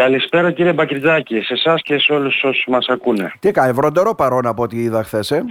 Καλησπέρα κύριε Μπακριτζάκη, σε εσάς και σε όλους όσους μας ακούνε. Τι κάνει, βροντερό παρόν από ό,τι είδα χθες, ε;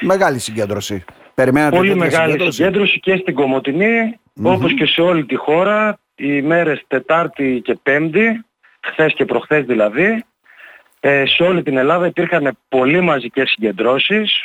Μεγάλη συγκέντρωση. Περιμένατε Πολύ μεγάλη συγκέντρωση; και στην κομωτινη όπως και σε όλη τη χώρα, οι μέρες Τετάρτη και Πέμπτη, χθες και προχθές δηλαδή, ε, σε όλη την Ελλάδα υπήρχαν πολύ μαζικές συγκεντρώσεις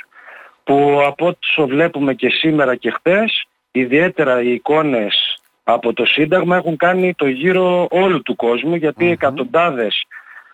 που από όσο βλέπουμε και σήμερα και χθες, ιδιαίτερα οι εικόνες από το Σύνταγμα έχουν κάνει το γύρο όλου του κόσμου γιατί εκατοντάδες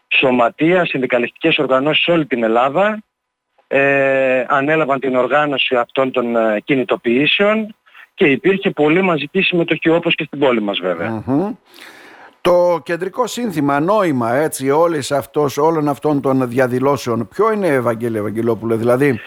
σωματεία, συνδικαλιστικές οργανώσεις σε όλη την Ελλάδα ε, ανέλαβαν την οργάνωση αυτών των ε, κινητοποιήσεων και υπήρχε πολύ μαζική συμμετοχή όπως και στην πόλη μας βεβαια Το κεντρικό σύνθημα, νόημα έτσι όλες αυτός, όλων αυτών των διαδηλώσεων ποιο είναι Ευαγγέλιο Ευαγγελόπουλε δηλαδή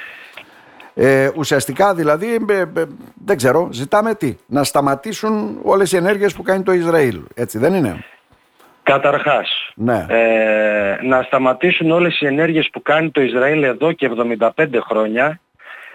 ε, ουσιαστικά δηλαδή, ε, ε, δεν ξέρω, ζητάμε τι, να σταματήσουν όλες οι ενέργειες που κάνει το Ισραήλ, έτσι δεν είναι; Καταρχάς, ναι. ε, να σταματήσουν όλες οι ενέργειες που κάνει το Ισραήλ εδώ και 75 χρονια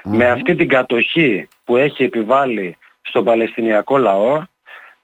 με αυτή την κατοχή που έχει επιβάλει στον Παλαιστινιακό λαό,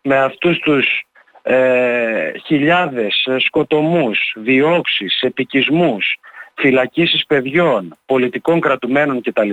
με αυτούς τους ε, χιλιάδες σκοτωμούς, διώξεις, επικισμούς, φυλακίσεις παιδιών, πολιτικών κρατουμένων κτλ.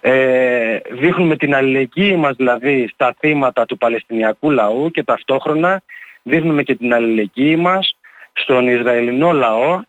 Ε, δείχνουμε την αλληλεγγύη μας δηλαδή στα θύματα του Παλαιστινιακού λαού και ταυτόχρονα δείχνουμε και την αλληλεγγύη μας στον Ισραηλινό λαό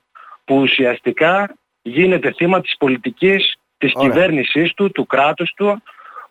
που ουσιαστικά γίνεται θύμα της πολιτικής της Ωραία. κυβέρνησής του, του κράτους του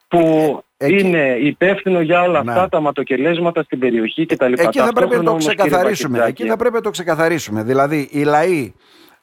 που είναι υπεύθυνο για όλα αυτά ναι. τα ματοκελέσματα στην περιοχή κτλ. Εκεί θα πρέπει να το ξεκαθαρίσουμε. Εκεί θα πρέπει να το ξεκαθαρίσουμε. Δηλαδή οι λαοί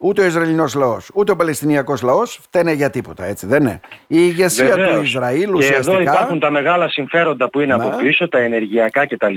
Ούτε ο Ισραηλινός λαός, ούτε ο Παλαιστινιακός λαός φταίνε για τίποτα, έτσι δεν είναι. Η ηγεσία του Ισραήλ ουσιαστικά. Και εδώ υπάρχουν τα μεγάλα συμφέροντα που είναι από ναι. πίσω, τα ενεργειακά κτλ.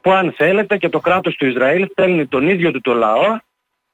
Που αν θέλετε και το κράτος του Ισραήλ στέλνει τον ίδιο του το λαό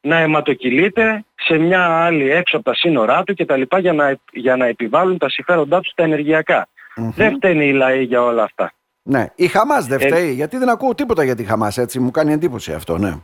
να αιματοκυλείται σε μια άλλη έξω από τα σύνορά του κτλ. Για να, για να επιβάλλουν τα συμφέροντά τους στα ενεργειακά. Δεν φταίνει οι λαοί για όλα αυτά. Ναι. Η Χαμάς δεν ε, φταίει, γιατί δεν ακούω τίποτα για τη Χαμάς, έτσι μου κάνει εντύπωση αυτό, ναι.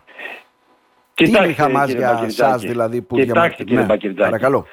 Κοιτάξτε, Τι είναι η για σας δηλαδή που Κοιτάξτε κύριε ναι, Παρακαλώ.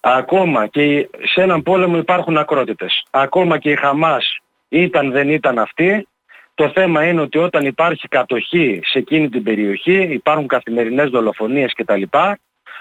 Ακόμα και σε έναν πόλεμο υπάρχουν ακρότητες. Ακόμα και η Χαμάς ήταν δεν ήταν αυτή. Το θέμα είναι ότι όταν υπάρχει κατοχή σε εκείνη την περιοχή, υπάρχουν καθημερινές δολοφονίες κτλ.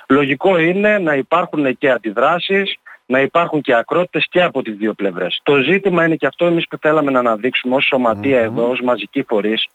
Λογικό είναι να υπάρχουν και αντιδράσεις, να υπάρχουν και ακρότητες και από τις δύο πλευρές. Το ζήτημα είναι και αυτό εμείς που θέλαμε να αναδείξουμε ως σωματεία εδώ, ως μαζική φορείς,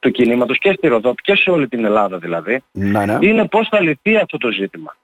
του κινήματος και στη Ροδόπη και σε όλη την Ελλάδα δηλαδή, ναι, ναι. είναι πώς θα λυθεί αυτό το ζήτημα.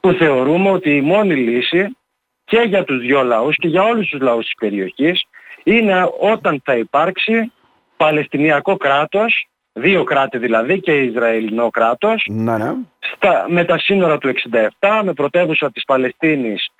Που θεωρούμε ότι η μόνη λύση και για τους δυο λαούς και για όλους τους λαούς της περιοχής είναι όταν θα υπάρξει Παλαιστινιακό κράτος, δύο κράτη δηλαδή και Ισραηλινό κράτος, ναι, ναι. Στα, με τα σύνορα του 67, με πρωτεύουσα της Παλαιστίνης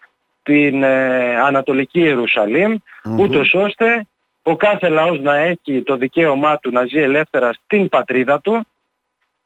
την ε, Ανατολική Ιερουσαλήμ, mm-hmm. ούτως ώστε ο κάθε λαός να έχει το δικαίωμά του να ζει ελεύθερα στην πατρίδα του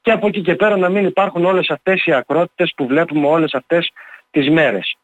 και από εκεί και πέρα να μην υπάρχουν όλες αυτές οι ακρότητες που βλέπουμε όλες αυτές τις μερες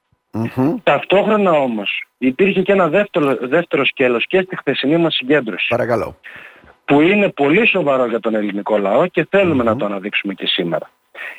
Ταυτόχρονα όμως υπήρχε και ένα δεύτερο, δεύτερο σκέλος και στη χθεσινή μας συγκέντρωση. Παρακαλώ. Που είναι πολύ σοβαρό για τον ελληνικό λαό και θελουμε να το αναδείξουμε και σήμερα.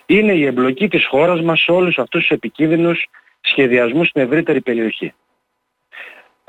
Είναι η εμπλοκή της χώρας μας σε όλους αυτούς τους επικίνδυνους σχεδιασμούς στην ευρύτερη περιοχή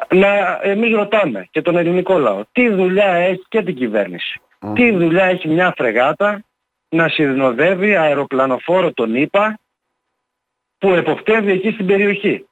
να εμείς ρωτάμε και τον ελληνικό λαό τι δουλειά έχει και την κυβέρνηση. Τι δουλειά έχει μια φρεγάτα να συνοδεύει αεροπλανοφόρο τον ΙΠΑ που εποπτεύει εκεί στην περιοχή.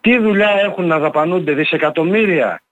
Τι δουλειά έχουν να δαπανούνται δισεκατομμύρια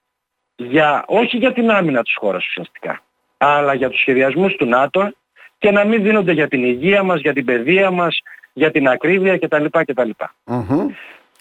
για, όχι για την άμυνα της χώρας ουσιαστικά, αλλά για τους σχεδιασμούς του ΝΑΤΟ και να μην δίνονται για την υγεία μας, για την παιδεία μας, για την ακρίβεια κτλ. κτλ.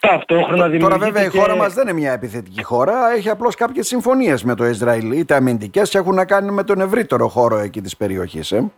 Ταυτόχρονα Τώρα βέβαια η χώρα μας δεν είναι μια επιθετική χώρα, έχει απλώς κάποιες συμφωνίες με το Ισραήλ, είτε αμυντικές έχουν να κάνουν με τον ευρύτερο χώρο εκεί της περιοχής. Ε.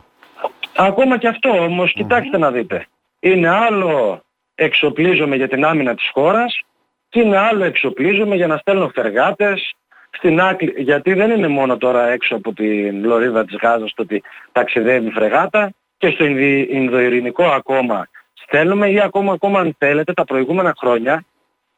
Ακόμα και αυτό όμως, κοιτάξτε να δείτε. Είναι άλλο εξοπλίζομαι για την άμυνα της χώρας και είναι άλλο εξοπλίζομαι για να στέλνω φεργάτες στην άκρη, γιατί δεν είναι μόνο τώρα έξω από την λωρίδα της Γάζας το ότι ταξιδεύει φρεγάτα και στο Ινδοειρηνικό ακόμα Θέλουμε ή ακόμα, ακόμα αν θέλετε τα προηγούμενα χρόνια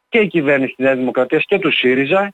και η κυβέρνηση της Νέας Δημοκρατίας και του ΣΥΡΙΖΑ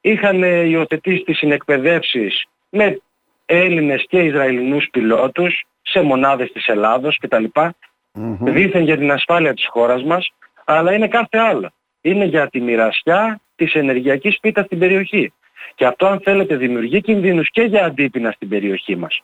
είχαν υιοθετήσει τις συνεκπαιδεύσεις με Έλληνες και Ισραηλινούς πιλότους σε μονάδες της Ελλάδος κτλ. Mm-hmm. Δήθεν για την ασφάλεια της χώρας μας, αλλά είναι κάθε άλλο. Είναι για τη μοιρασιά της ενεργειακής πίτας στην περιοχή. Και αυτό αν θέλετε δημιουργεί κινδύνους και για αντίπεινα στην περιοχή μας.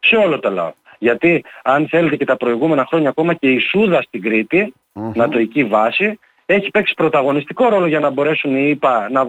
σε όλο το λαό. Γιατί αν θέλετε και τα προηγούμενα χρόνια ακόμα και η Σούδα στην Κρήτη, mm-hmm. νατοική βάση, έχει παίξει πρωταγωνιστικό ρόλο για να μπορέσουν οι ΙΠΑ να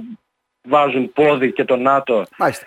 βάζουν πόδι και το ΝΑΤΟ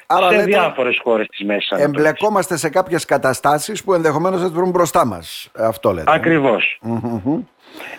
Άρα σε λέτε, διάφορες χώρες της Μέσης Ανατολής. Εμπλεκόμαστε σε κάποιες καταστάσεις που ενδεχομένως θα βρουν μπροστά μας. Αυτό λέτε. Ακριβώς. Mm-hmm.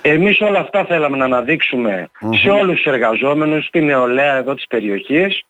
Εμείς όλα αυτά θέλαμε να αναδειξουμε σε όλους τους εργαζόμενους, στην νεολαία εδώ της περιοχής.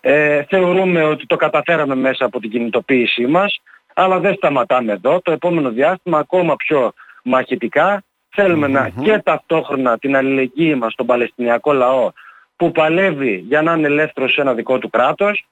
Ε, θεωρούμε ότι το καταφέραμε μέσα από την κινητοποίησή μας, αλλά δεν σταματάμε εδώ. Το επόμενο διάστημα ακόμα πιο μαχητικά θέλουμε να και ταυτόχρονα την αλληλεγγύη μας στον Παλαιστινιακό λαό που παλεύει για να είναι ελεύθερος σε ένα δικό του κράτος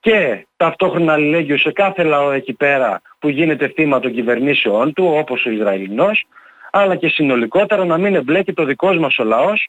και ταυτόχρονα αλληλέγγυο σε κάθε λαό εκεί πέρα που γίνεται θύμα των κυβερνήσεών του όπως ο Ισραηλινός αλλά και συνολικότερα να μην εμπλέκει το δικός μας ο λαος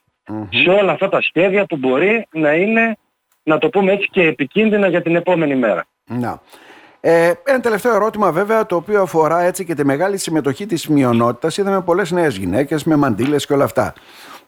σε όλα αυτά τα σχέδια που μπορεί να είναι, να το πούμε έτσι, και επικίνδυνα για την επόμενη μέρα. Να. Ε, ένα τελευταίο ερώτημα βέβαια το οποίο αφορά έτσι και τη μεγάλη συμμετοχή της μειονότητας. Είδαμε πολλές νέες γυναίκες με μαντήλες και όλα αυτά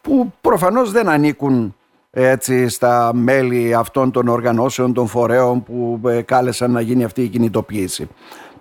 που προφανώς δεν ανήκουν έτσι στα μέλη αυτών των οργανώσεων, των φορέων που ε, κάλεσαν να γίνει αυτή η κινητοποίηση.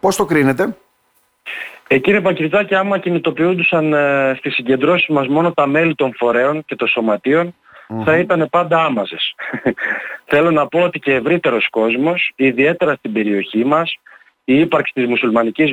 Πώς το κρίνετε; Ε, κύριε Πακριτάκη, άμα κινητοποιούντουσαν ε, στις συγκεντρώσεις μας μόνο τα μέλη των φορέων και των σωματείων, θα ήταν πάντα άμαζες. Θέλω να πω ότι και ευρύτερος κόσμος, ιδιαίτερα στην περιοχή μας, η ύπαρξη της μουσουλμανικής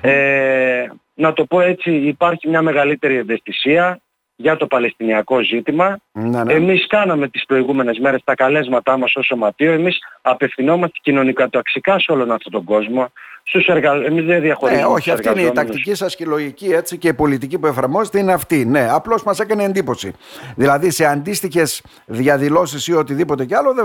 ε, να το πω έτσι, υπάρχει μια μεγαλύτερη ευαισθησία για το Παλαιστινιακό ζήτημα. Ναι, ναι. Εμείς κάναμε τις προηγούμενες μέρες τα καλέσματά μας ως σωματείο. Εμείς απευθυνόμαστε κοινωνικά ταξικά σε όλον αυτόν τον κόσμο. Στους εργα... Εμείς δεν διαχωρίζουμε. Ναι, όχι, αυτή είναι η τακτική σας και η λογική έτσι, και η πολιτική που εφαρμόζεται είναι αυτή. Ναι, απλώς μας έκανε εντύπωση. Δηλαδή σε αντίστοιχες διαδηλώσεις ή οτιδήποτε κι άλλο δεν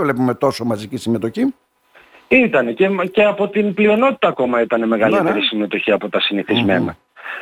βλέπουμε τόσο μαζική συμμετοχή. Ήταν και, και από την πλειονότητα ακόμα ήταν μεγαλύτερη ναι, ναι. συμμετοχή από τα συνηθισμενα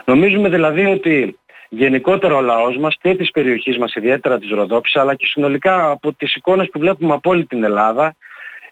Νομίζουμε δηλαδή ότι γενικότερα ο λαός μας και της περιοχής μας, ιδιαίτερα της Ροδόπης, αλλά και συνολικά από τις εικόνες που βλέπουμε από όλη την Ελλάδα,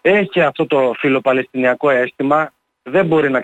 έχει αυτό το φιλοπαλαιστινιακό αίσθημα, δεν μπορεί να,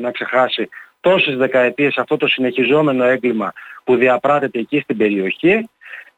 να ξεχάσει τόσες δεκαετίες αυτό το συνεχιζόμενο έγκλημα που διαπράτεται εκεί στην περιοχή.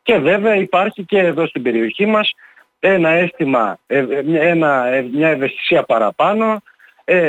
Και βέβαια υπάρχει και εδώ στην περιοχή μας ένα αίσθημα, ε, ε, ένα, ε, μια ευαισθησία παραπάνω,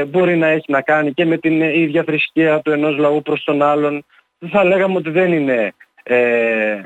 μπορεί να έχει να κάνει και με την ίδια θρησκεία του ενός λαού προς τον άλλον, θα λέγαμε ότι δεν είναι, ε,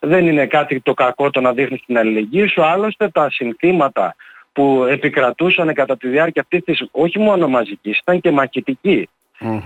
δεν είναι κάτι το κακό το να δείχνεις την αλληλεγγύη σου, άλλωστε τα συνθήματα που επικρατούσαν κατά τη διάρκεια αυτής της όχι μόνο μαζικής, ήταν και μαχητικη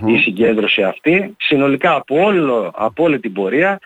η συγκέντρωση αυτή, συνολικά από, όλο, από όλη την πορεία,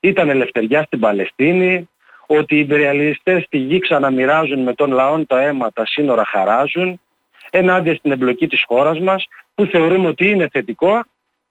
ήταν ελευθεριά στην Παλαιστίνη, ότι οι υπεριαλιστές στη γη ξαναμοιράζουν με τον λαό τα αίμα, τα σύνορα χαράζουν, ενάντια στην εμπλοκή της χώρας μας, που θεωρούμε ότι είναι θετικό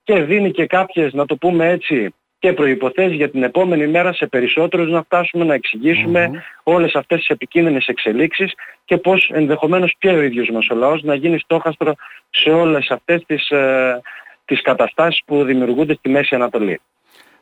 και δίνει και κάποιες, να το πούμε έτσι, και προϋποθέσεις για την επόμενη μέρα σε περισσότερους να φτάσουμε να εξηγήσουμε όλες αυτές τις επικίνδυνες εξελίξεις και πώς ενδεχομένως και ο ίδιος μας ο λαός να γίνει στόχαστρο σε όλες αυτές τις, ε, τις καταστάσεις που δημιουργούνται στη Μέση Ανατολή.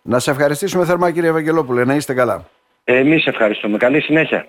Να σε ευχαριστήσουμε θερμά κύριε Ευαγγελόπουλε, να είστε καλά. Εμείς ευχαριστούμε. Καλή συνέχεια.